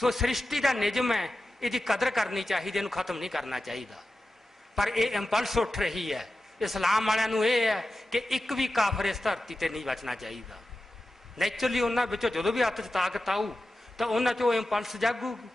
ਸੋ ਸ੍ਰਿਸ਼ਟੀ ਦਾ ਨਿਯਮ ਹੈ, ਇਹਦੀ ਕਦਰ ਕਰਨੀ ਚਾਹੀਦੀ, ਇਹਨੂੰ ਖਤਮ ਨਹੀਂ ਕਰਨਾ ਚਾਹੀਦਾ। ਪਰ ਇਹ ਇੰਪਲਸ ਉੱਠ ਰਹੀ ਹੈ। ਇਸਲਾਮ ਵਾਲਿਆਂ ਨੂੰ ਇਹ ਹੈ ਕਿ ਇੱਕ ਵੀ ਕਾਫਰ ਇਸ ਧਰਤੀ ਤੇ ਨਹੀਂ ਬਚਣਾ ਚਾਹੀਦਾ। ਨੇਚਰਲੀ ਉਹਨਾਂ ਵਿੱਚੋਂ ਜਦੋਂ ਵੀ ਹੱਥ 'ਚ ਤਾਕਤ ਆਊ, ਤਾਂ ਉਹਨਾਂ 'ਚੋਂ ਇੰਪਲਸ ਜਾਗੂਗੀ।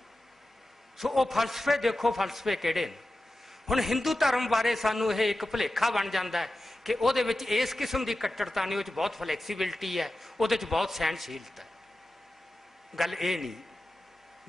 ਸੋ ਉਹ ਫਲਸਫੇ ਦੇਖੋ, ਫਲਸਫੇ ਕਿਹੜੇ ਨੇ। ਹੁਣ ਹਿੰਦੂ ਧਰਮ ਬਾਰੇ ਸਾਨੂੰ ਇਹ ਇੱਕ ਭੁਲੇਖਾ ਬਣ ਜਾਂਦਾ ਹੈ ਕਿ ਉਹਦੇ ਵਿੱਚ ਇਸ ਕਿਸਮ ਦੀ ਕੱਟੜਤਾ ਨਹੀਂ, ਉਹ 'ਚ ਬਹੁਤ ਫਲੈਕਸੀਬਿਲਟੀ ਹੈ, ਉਹਦੇ 'ਚ ਬਹੁਤ ਸਹਿਣਸ਼ੀਲਤਾ ਗੱਲ ਇਹ ਨਹੀਂ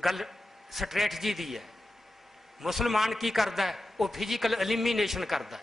ਗੱਲ ਸਟ੍ਰੈਟਜੀ ਦੀ ਹੈ। ਮੁਸਲਮਾਨ ਕੀ ਕਰਦਾ ਹੈ? ਉਹ ਫਿਜ਼ੀਕਲ ਐਲੀਮੀਨੇਸ਼ਨ ਕਰਦਾ ਹੈ।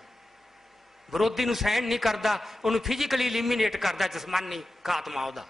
ਵਿਰੋਧੀ ਨੂੰ ਸਹਿਣ ਨਹੀਂ ਕਰਦਾ, ਉਹਨੂੰ ਫਿਜ਼ੀਕਲੀ ਐਲੀਮੀਨੇਟ ਕਰਦਾ, ਜਿਸਮਾਨੀ ਖਾਤਮਾ ਉਹਦਾ।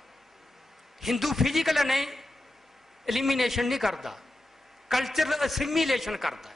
ਹਿੰਦੂ ਫਿਜ਼ੀਕਲ ਨਹੀਂ ਐਲੀਮੀਨੇਸ਼ਨ ਨਹੀਂ ਕਰਦਾ। ਕਲਚਰਲ ਅਸਿਮੀਲੇਸ਼ਨ ਕਰਦਾ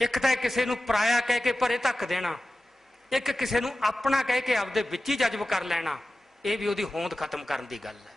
ਇੱਕ ਤਾਂ ਕਿਸੇ ਨੂੰ ਪਰਾਇਆ ਕਹਿ ਕੇ ਪਰੇ ਧੱਕ ਦੇਣਾ, ਇੱਕ ਕਿਸੇ ਨੂੰ ਆਪਣਾ ਕਹਿ ਕੇ ਆਪਦੇ ਵਿੱਚ ਹੀ ਜਜ਼ਬ ਕਰ ਲੈਣਾ, ਇਹ ਵੀ ਉਹਦੀ ਹੋਂਦ ਖਤਮ ਕਰਨ ਦੀ ਗੱਲ ਹੈ।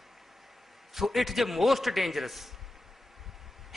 So it's most dangerous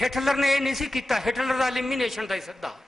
Hitler ਨੇ ਇਹ ਨਹੀਂ ਸੀ ਕੀਤਾ। ਹਿਟਲਰ ਦਾ ਐਲੀਮੀਨੇਸ਼ਨ ਦਾ ਹੀ ਸਿੱਧਾ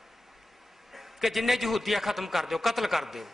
ਕਿ ਜਿੰਨੇ ਯਹੂਦੀ ਖਤਮ ਕਰ ਦਿਓ, ਕਤਲ ਕਰ ਦਿਓ।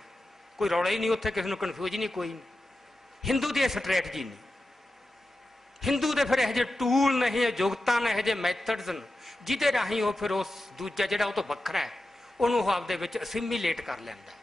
ਕੋਈ ਰੌਲਾ ਹੀ ਨਹੀਂ ਉੱਥੇ, ਕਿਸੇ ਨੂੰ ਕਨਫਿਊਜ਼ ਨਹੀਂ, ਕੋਈ ਨਹੀਂ। ਹਿੰਦੂ ਦੀ ਇਹ ਸਟ੍ਰੈਟਜੀ ਨਹੀਂ। ਹਿੰਦੂ ਦੇ ਫਿਰ ਇਹ ਜਿਹੇ ਟੂਲ ਨਹੀਂ ਇਹ ਯੋਗਤਾ ਨੇ, ਇਹ ਜਿਹੇ ਮੈਥਡਸ ਨੇ, ਜਿਹਦੇ ਰਾਹੀਂ ਉਹ ਫਿਰ ਉਸ ਦੂਜਾ ਜਿਹੜਾ ਉਹ ਤੋਂ ਵੱਖਰਾ ਹੈ, ਉਹਨੂੰ ਉਹ ਆਪਦੇ ਵਿੱਚ ਅਸਿਮੀਲੇਟ ਕਰ ਲੈਂਦਾ ਹੈ।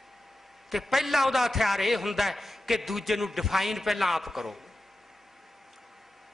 ਤੇ ਪਹਿਲਾ ਉਹਦਾ ਹਥਿਆਰ ਇਹ ਹੁੰਦਾ ਕਿ ਦੂਜੇ ਨੂੰ ਡਿਫਾਈਨ ਪਹਿਲਾਂ ਆਪ ਕਰੋ।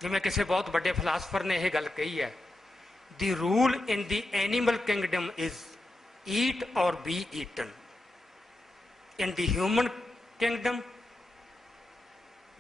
ਜਿਵੇਂ ਕਿਸੇ ਬਹੁਤ ਵੱਡੇ ਫਿਲਾਸਫਰ ਨੇ ਇਹ ਗੱਲ ਕਹੀ ਹੈ the rule in the animal kingdom is eat or be eaten in the human kingdom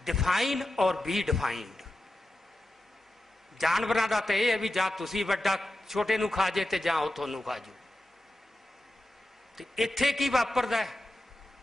define or be defined ਜਾਨਵਰਾਂ ਦਾ ਤਾਂ ਇਹ ਹੈ ਵੀ ਜਾਂ ਤੁਸੀਂ ਵੱਡਾ ਛੋਟੇ ਨੂੰ ਖਾ ਜੇ ਤੇ ਜਾਂ ਉਹ ਤੁਹਾਨੂੰ ਖਾ ਜੂ। ਤੇ ਇੱਥੇ ਕੀ ਵਾਪਰਦਾ ਹੈ?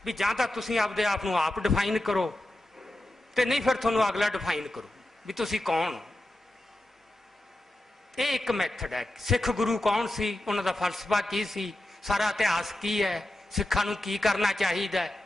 ਵੀ ਜਾਂ ਤਾਂ ਤੁਸੀਂ ਆਪਦੇ ਆਪ ਨੂੰ ਆਪ ਡਿਫਾਈਨ ਕਰੋ ਤੇ ਨਹੀਂ ਫਿਰ ਤੁਹਾਨੂੰ ਅਗਲਾ ਡਿਫਾਈਨ ਕਰੋ। ਵੀ ਤੁਸੀਂ ਕੌਣ ਹੋ? ਇਹ ਇੱਕ ਮੈਥਡ ਹੈ। ਸਿੱਖ ਗੁਰੂ ਕੌਣ ਸੀ? ਉਹਨਾਂ ਦਾ ਫਲਸਫਾ ਕੀ ਸੀ? ਸਾਰਾ ਇਤਿਹਾਸ ਕੀ ਹੈ? ਸਿੱਖਾਂ ਨੂੰ ਕੀ ਕਰਨਾ ਚਾਹੀਦਾ ਹੈ?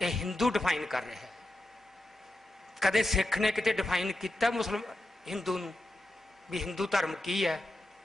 ਇਹ ਹਿੰਦੂ ਡਿਫਾਈਨ ਕਰ ਰਿਹਾ ਹੈ। ਕਦੇ ਸਿੱਖ ਨੇ ਕਿਤੇ ਡਿਫਾਈਨ ਕੀਤਾ ਮੁਸਲਮ ਹਿੰਦੂ ਨੂੰ? ਵੀ ਹਿੰਦੂ ਧਰਮ ਕੀ ਹੈ?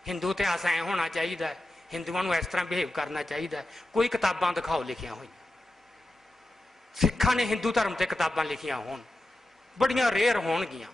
ਹਿੰਦੂ ਇਤਿਹਾਸ ਐ ਹੋਣਾ ਚਾਹੀਦਾ ਹੈ। ਹਿੰਦੂਆਂ ਨੂੰ ਇਸ ਤਰ੍ਹਾਂ ਬਿਹੇਵ ਕਰਨਾ ਚਾਹੀਦਾ ਕੋਈ ਕਿਤਾਬਾਂ ਦਿਖਾਓ ਲਿਖੀਆਂ ਹੋਈਆਂ। ਸਿੱਖਾਂ ਨੇ ਹਿੰਦੂ ਧਰਮ ਤੇ ਕਿਤਾਬਾਂ ਲਿਖੀਆਂ ਹੋਣ। ਬੜੀਆਂ ਰੇਅਰ ਹੋਣਗੀਆਂ।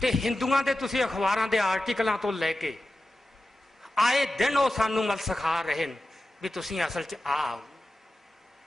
ਤੇ ਹਿੰਦੂਆਂ ਦੇ ਤੁਸੀਂ ਅਖਬਾਰਾਂ ਦੇ ਆਰਟੀਕਲਾਂ ਤੋਂ ਲੈ ਕੇ ਆਏ ਦਿਨ ਉਹ ਸਾਨੂੰ ਮਲ ਸਿਖਾ ਰਹੇ ਨੇ ਵੀ ਤੁਸੀਂ ਅਸਲ 'ਚ ਆ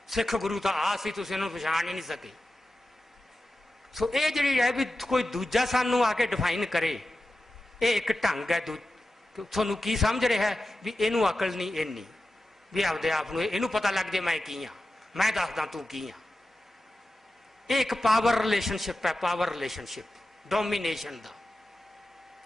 ਸਿੱਖ ਗੁਰੂ ਤਾਂ ਆ ਸੀ, ਤੁਸੀਂ ਇਹਨੂੰ ਪਛਾਣ ਹੀ ਨਹੀਂ ਸਕੇ। ਸੋ ਇਹ ਜਿਹੜੀ ਹੈ ਵੀ ਕੋਈ ਦੂਜਾ ਸਾਨੂੰ ਆ ਕੇ ਡਿਫਾਈਨ ਕਰੇ, ਇਹ ਇੱਕ ਢੰਗ ਹੈ ਦੂ ਤੁਹਾਨੂੰ ਕੀ ਸਮਝ ਰਿਹਾ ਹੈ? ਵੀ ਇਹਨੂੰ ਅਕਲ ਨਹੀਂ ਇੰਨੀ ਵੀ ਆਪਦੇ ਆਪ ਨੂੰ ਇਹਨੂੰ ਪਤਾ ਲੱਗ ਜੇ ਮੈਂ ਕੀ ਆ ਮੈਂ ਦੱਸਦਾ ਤੂੰ ਕੀ ਆ ਇਹ ਇੱਕ ਪਾਵਰ ਰਿਲੇਸ਼ਨਸ਼ਿਪ ਹੈ ਪਾਵਰ ਰਿਲੇਸ਼ਨਸ਼ਿਪ ਡੋਮੀਨੇਸ਼ਨ ਦਾ।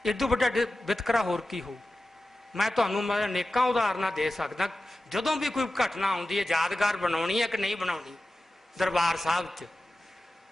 ਇਦੋਂ ਵੱਡਾ ਡ- ਵਿਤਕਰਾ ਹੋਰ ਕੀ ਹੋਊ? ਮੈਂ ਤੁਹਾਨੂੰ ਮੈਂ ਅਨੇਕਾਂ ਉਦਾਹਰਨਾਂ ਦੇ ਸਕਦਾ। ਜਦੋਂ ਵੀ ਕੋਈ ਘਟਨਾ ਆਉਂਦੀ ਹੈ ਯਾਦਗਾਰ ਬਣਾਉਣੀ ਹੈ ਕਿ ਨਹੀਂ ਬਣਾਉਣੀ? ਦਰਬਾਰ ਸਾਹਿਬ 'ਚ।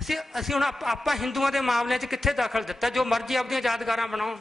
ਅਸੀਂ ਅਸੀਂ ਹੁਣ ਆਪ- ਆਪਾਂ ਹਿੰਦੂਆਂ ਦੇ ਮਾਮਲਿਆਂ 'ਚ ਕਿੱਥੇ ਦਖਲ ਦਿੱਤਾ? ਜੋ ਮਰਜ਼ੀ ਆਪਣੀਆਂ ਯਾਦਗਾਰਾਂ ਬਣਾਉਣ।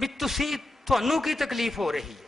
ਵੀ ਤੁਸੀਂ ਤੁਹਾਨੂੰ ਕੀ ਤਕਲੀਫ ਹੋ ਰਹੀ ਹੈ?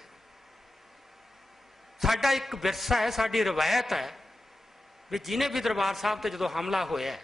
ਸਾਡਾ ਇੱਕ ਵਿਰਸਾ ਹੈ ਸਾਡੀ ਰਵਾਇਤ ਹੈ। ਵੀ ਜਿਹਨੇ ਵੀ ਦਰਬਾਰ ਸਾਹਿਬ ਤੇ ਜਦੋਂ ਹਮਲਾ ਹੋਇਆ ਹੈ,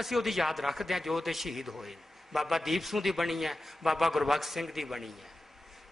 ਅਸੀਂ ਉਹਦੀ ਯਾਦ ਰੱਖਦੇ ਹਾਂ ਜੋ ਉਹਦੇ ਸ਼ਹੀਦ ਹੋਏ ਨੇ। ਬਾਬਾ ਦੀਪ ਸਿੰਘ ਦੀ ਬਣੀ ਹੈ, ਬਾਬਾ ਗੁਰਬਖਸ਼ ਸਿੰਘ ਦੀ ਬਣੀ ਹੈ।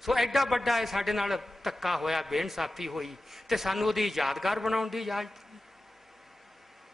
ਸੋ ਐਡਾ ਵੱਡਾ ਇਹ ਸਾਡੇ ਨਾਲ ਧੱਕਾ ਹੋਇਆ, ਬੇਇਨਸਾਫੀ ਹੋਈ ਤੇ ਸਾਨੂੰ ਉਹਦੀ ਯਾਦਗਾਰ ਬਣਾਉਣ ਦੀ ਇਜਾਜ਼ਤ ਨਹੀਂ।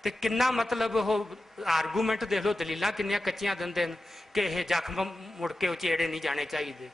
ਤੇ ਕਿੰਨਾ ਮਤਲਬ ਉਹ ਆਰਗੂਮੈਂਟ ਦੇਖ ਲਓ, ਦਲੀਲਾਂ ਕਿੰਨੀਆਂ ਕੱਚੀਆਂ ਦਿੰਦੇ ਨੇ ਕਿ ਇਹ ਜ਼ਖਮ ਮੁੜ ਕੇ ਉਚੇੜੇ ਨਹੀਂ ਜਾਣੇ ਚਾਹੀਦੇ।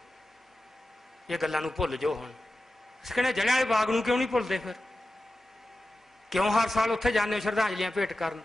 ਇਹ ਗੱਲਾਂ ਨੂੰ ਭੁੱਲ ਜਾਓ ਹੁਣ। ਅਸੀਂ ਕਹਿੰਦੇ ਜਲਿਆਂ ਵਾਲੇ ਬਾਗ ਨੂੰ ਕਿਉਂ ਨਹੀਂ ਭੁੱਲਦੇ ਫਿਰ? ਕਿਉਂ ਹਰ ਸਾਲ ਉੱਥੇ ਜਾਂਦੇ ਹੋ ਸ਼ਰਧਾਂਜਲੀਆਂ ਭੇਟ ਕਰਨ?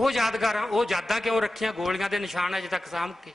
ਉਹ ਯਾਦਗਾਰਾਂ, ਉਹ ਯਾਦਾਂ ਕਿਉਂ ਰੱਖੀਆਂ? ਗੋਲੀਆਂ ਦੇ ਨਿਸ਼ਾਨ ਅਜੇ ਤੱਕ ਸਾਂਭ ਕੇ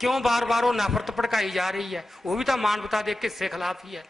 ਕਿਉਂ ਬਾਰ-ਬਾਰ ਉਹ ਨਫ਼ਰਤ ਭੜਕਾਈ ਜਾ ਰਹੀ ਹੈ? ਉਹ ਵੀ ਤਾਂ ਮਾਨਵਤਾ ਦੇ ਕਿੱਸੇ ਖਿਲਾਫ ਹੀ ਹੈ।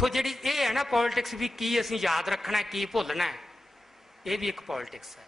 ਸੋ ਜਿਹੜੀ ਇਹ ਹੈ ਨਾ ਪੋਲਿਟਿਕਸ ਵੀ ਕੀ ਅਸੀਂ ਯਾਦ ਰੱਖਣਾ ਕੀ ਭੁੱਲਣਾ ਇਹ ਵੀ ਇੱਕ ਪੋਲਿਟਿਕਸ ਹੈ।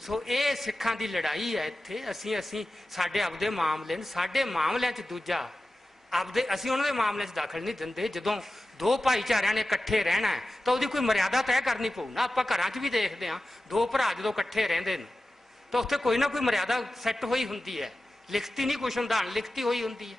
ਸੋ ਇਹ ਸਿੱਖਾਂ ਦੀ ਲੜਾਈ ਹੈ ਇੱਥੇ। ਅਸੀਂ ਅਸੀਂ ਸਾਡੇ ਆਪਦੇ ਮਾਮਲੇ ਨੇ, ਸਾਡੇ ਮਾਮਲਿਆਂ 'ਚ ਦੂਜਾ ਆਪਦੇ ਅਸੀਂ ਉਹਨਾਂ ਦੇ ਮਾਮਲੇ 'ਚ ਦਾਖਲ ਨਹੀਂ ਦਿੰਦੇ। ਜਦੋਂ ਦੋ ਭਾਈਚਾਰਿਆਂ ਨੇ ਇਕੱਠੇ ਰਹਿਣਾ ਤਾਂ ਉਹਦੀ ਕੋਈ ਮਰਿਆਦਾ ਤੈਅ ਕਰਨੀ ਪਊ ਨਾ। ਆਪਾਂ ਘਰਾਂ 'ਚ ਵੀ ਦੇਖਦੇ ਹਾਂ, ਦੋ ਭਰਾ ਜਦੋਂ ਇਕੱਠੇ ਰਹਿੰਦੇ ਨੇ, ਤਾਂ ਉੱਥੇ ਕੋਈ ਨਾ ਕੋਈ ਮਰਿਆਦਾ ਸੈੱਟ ਹੋਈ ਹੁੰਦੀ ਹੈ। ਲਿਖਤੀ ਨਹੀਂ ਕੁਛ ਹੁੰਦਾ ਲਿਖਤੀ ਹੋਈ ਹੁੰਦੀ ਹੈ।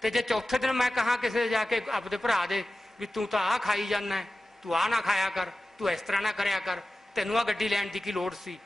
ਤੇ ਜੇ ਚੌਥੇ ਦਿਨ ਮੈਂ ਕਹਾਂ ਕਿਸੇ ਦੇ ਜਾ ਕੇ ਆਪਦੇ ਭਰਾ ਦੇ ਵੀ ਤੂੰ ਤਾਂ ਆਹ ਖਾਈ ਜਾਂਦਾ ਤੂੰ ਆਹ ਨਾ ਖਾਇਆ ਕਰ, ਤੂੰ ਇਸ ਤਰ੍ਹਾਂ ਨਾ ਕਰਿਆ ਕਰ, ਤੈਨੂੰ ਆ ਗੱਡੀ ਲੈਣ ਦੀ ਕੀ ਲੋੜ ਸੀ?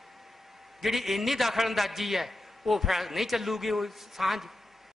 ਜਿਹੜੀ ਇੰਨੀ ਦਖਲ ਅੰਦਾਜ਼ੀ ਹੈ, ਉਹ ਫਿਰ ਨਹੀਂ ਚੱਲੂਗੀ ਉਹ ਸਾਂਝ।